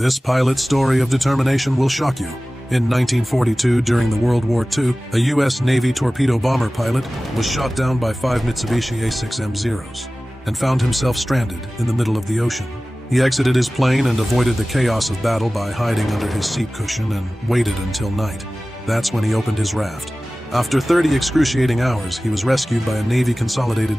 This pilot's story of determination will shock you. In 1942, during the World War II, a U.S. Navy torpedo bomber pilot was shot down by five Mitsubishi A6M-0s and found himself stranded in the middle of the ocean. He exited his plane and avoided the chaos of battle by hiding under his seat cushion and waited until night. That's when he opened his raft. After 30 excruciating hours, he was rescued by a Navy Consolidated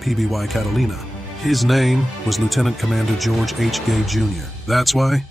PBY Catalina. His name was Lieutenant Commander George H. Gay Jr. That's why